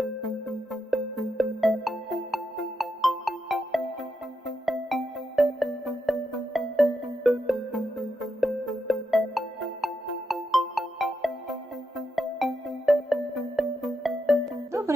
Добрий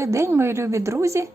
день, мої любі друзі!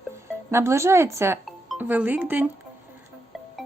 Наближається Великдень,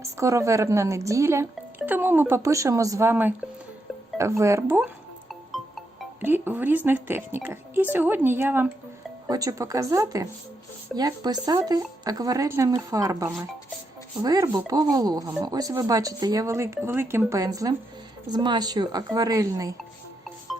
скоро вербна неділя, і тому ми попишемо з вами вербу в різних техніках. І сьогодні я вам хочу показати, як писати акварельними фарбами вербу по вологому. Ось ви бачите, я велик- великим пензлем змащую акварельний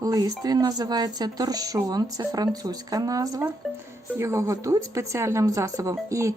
лист. Він називається торшон, це французька назва. Його готують спеціальним засобом. І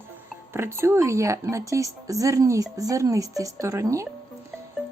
працюю я на тій зернистій стороні,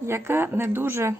яка не дуже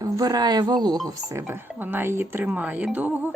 вбирає вологу в себе. Вона її тримає довго.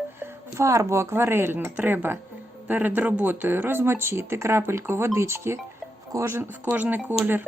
Фарбу акварельну треба перед роботою розмочити, крапельку водички в кожен, в кожний колір.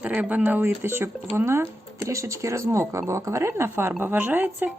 Треба налити, щоб вона трішечки розмокла, бо акварельна фарба вважається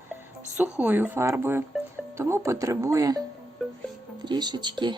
сухою фарбою, тому потребує трішечки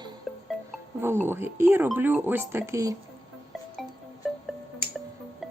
вологи. І роблю ось такий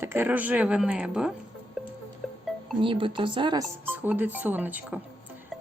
таке рожеве небо. Нібито зараз сходить сонечко.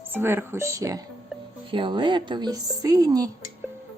Зверху ще фіолетовий, синій.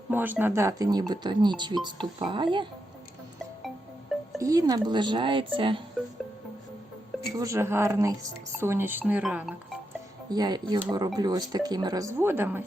Можна дати, нібито ніч відступає. І наближається дуже гарний сонячний ранок. Я його роблю ось такими розводами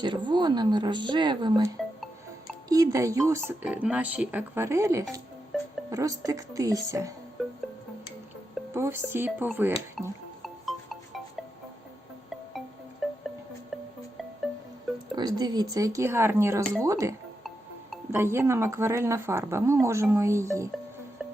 червоними, рожевими. І даю е, нашій акварелі розтектися по всій поверхні. Ось дивіться, які гарні розводи дає нам акварельна фарба. Ми можемо її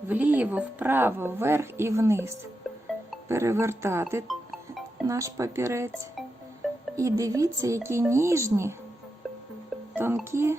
вліво, вправо, вверх і вниз перевертати наш папірець. І дивіться, які ніжні, тонкі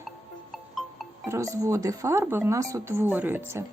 розводи фарби в нас утворюються.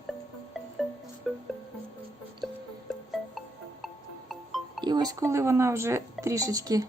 І ось коли вона вже трішечки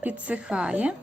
підсихає,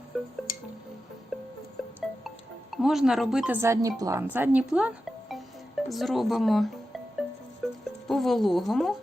можна робити задній план. Задній план зробимо по вологому,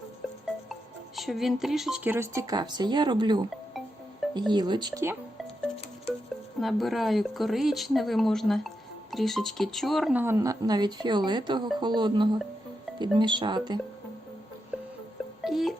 щоб він трішечки розтікався. Я роблю гілочки. Набираю коричневий, можна трішечки чорного, навіть фіолетового холодного підмішати. І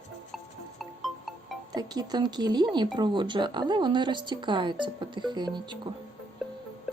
такі тонкі лінії проводжу, але вони розтікаються потихенечку.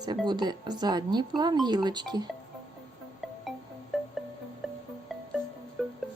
Це буде задній план гілочки.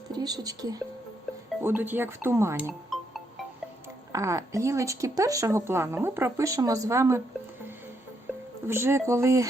Трішечки будуть як в тумані. А гілочки першого плану ми пропишемо з вами вже коли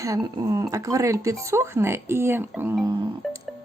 акварель підсохне і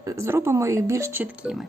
зробимо їх більш чіткими.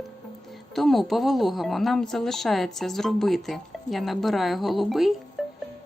Тому по вологому нам залишається зробити, я набираю голубий,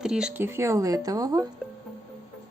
трішки фіолетового,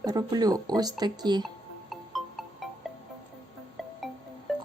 роблю ось такі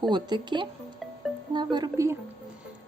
котики на вербі.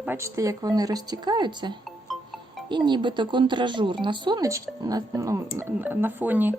Бачите, як вони розтікаються? І нібито контражур на сонечці, на, ну, на, фоні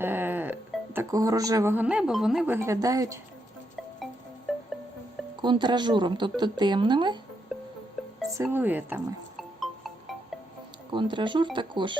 е, такого рожевого неба вони виглядають контражуром, тобто темними силуетами. Контражур також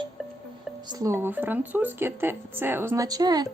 слово французьке, це означає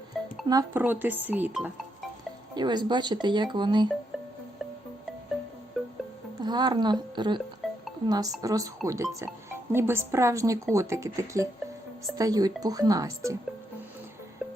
навпроти світла. І ось бачите, як вони гарно у нас розходяться. Ніби справжні котики такі стають пухнасті.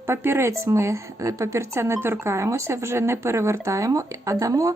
Папірець ми е, папірця не торкаємося, вже не перевертаємо, а дамо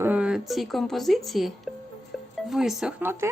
е, цій композиції висохнути.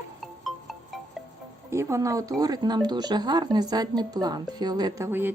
І вона утворить нам дуже гарний задній план. Фіолетовий я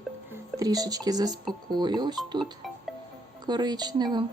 трішечки заспокою ось тут коричневим.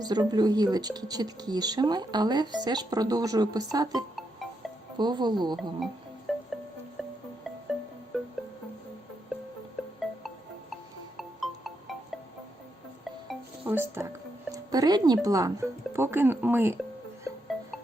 Зроблю гілочки чіткішими, але все ж продовжую писати по вологому. Ось так. Передній план, поки ми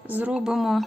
зробимо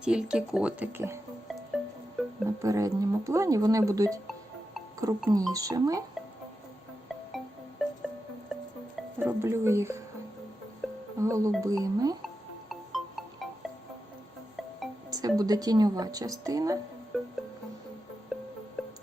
тільки котики. На передньому плані, вони будуть крупнішими. Роблю їх голубими. Це буде тіньова частина.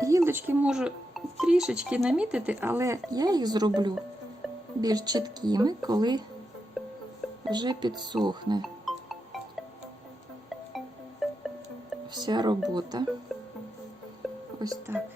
Гілочки можу трішечки намітити, але я їх зроблю більш чіткими, коли вже підсохне вся робота. Ось так.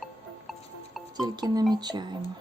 Тільки намічаємо.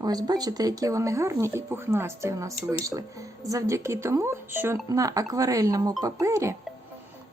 Ось, бачите, які вони гарні і пухнасті у нас вийшли. Завдяки тому, що на акварельному папері,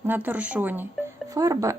на торшоні, фарба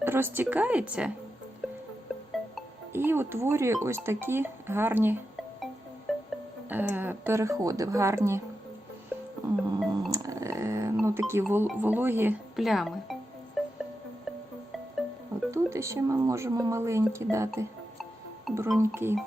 розтікається і утворює ось такі гарні переходи, гарні е, ну, такі вологі плями. От тут ще ми можемо маленькі дати бруньки.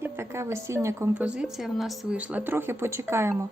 І така весіння композиція в нас вийшла. Трохи почекаємо,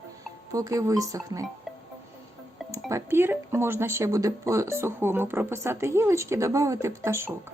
поки висохне папір. Можна ще буде по сухому прописати гілочки, додати пташок.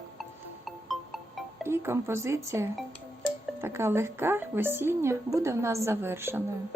І композиція така легка, весіння, буде в нас завершеною.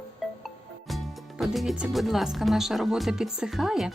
Подивіться, будь ласка, наша робота підсихає,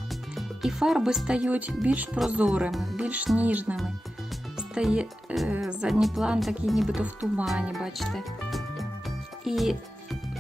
і фарби стають більш прозорими, більш ніжними. Стає е, задній план такий нібито в тумані, бачите. І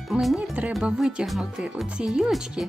мені треба витягнути оці гілочки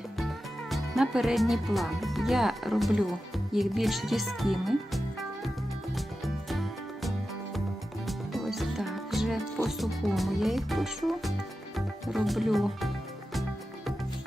на передній план. Я роблю їх більш різкими. Вже по сухому я їх пишу, роблю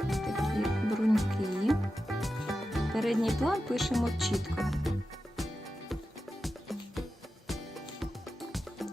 такі бруньки. Передній план пишемо чітко.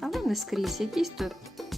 Але не скрізь. Якісь то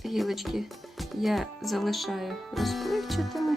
гілочки я залишаю розпливчатими,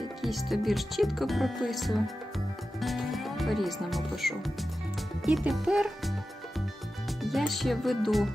якісь то більш чітко прописую, по-різному пишу. І тепер я ще веду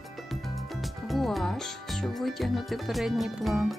гуаш, щоб витягнути передній план.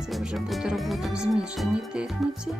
Це вже буде робота в змішаній техніці.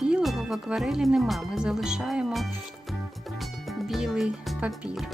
Білого в акварелі нема. Ми залишаємо білий папір.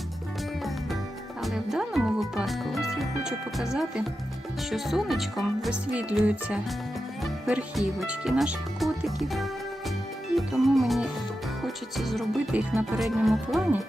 Але в даному випадку ось я хочу показати, що сонечком висвітлюються верхівочки наших котиків. І тому мені хочеться зробити їх на передньому плані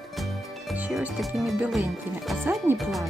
ще ось такими біленькими. А задній план,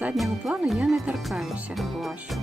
заднього плану я не торкаюся гуашу.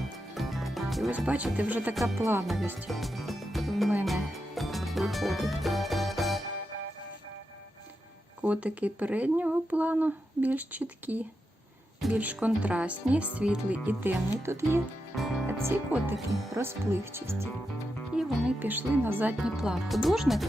І ось бачите, вже така плановість в мене виходить. Котики переднього плану більш чіткі, більш контрастні, світлий і темний тут є. А ці котики розпливчасті. І вони пішли на задній план. Художник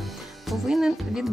повинен від,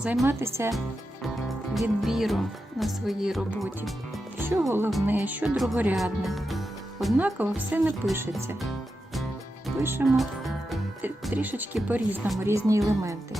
займатися відбіром на своїй роботі. Що головне, що другорядне. Однаково все не пишеться. Пишемо трішечки по-різному, різні елементи.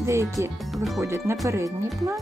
Деякі виходять на передній план,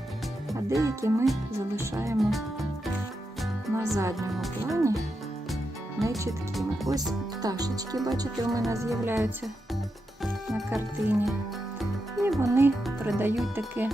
а деякі ми залишаємо на задньому плані нечіткими. Ось пташечки, бачите, у мене з'являються на картині. І вони придають таке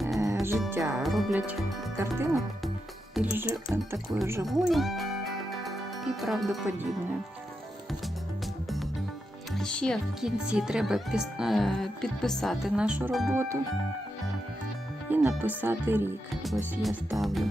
е, життя, роблять картину такою живою і правдоподібною. Ще в кінці треба е, підписати нашу роботу і написати рік. Ось я ставлю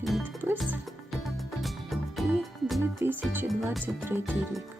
підпис і 2023 рік.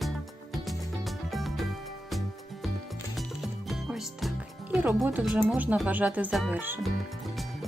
Ось так. І роботу вже можна вважати завершеною.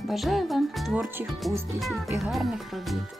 Бажаю вам творчих успіхів і гарних робіт.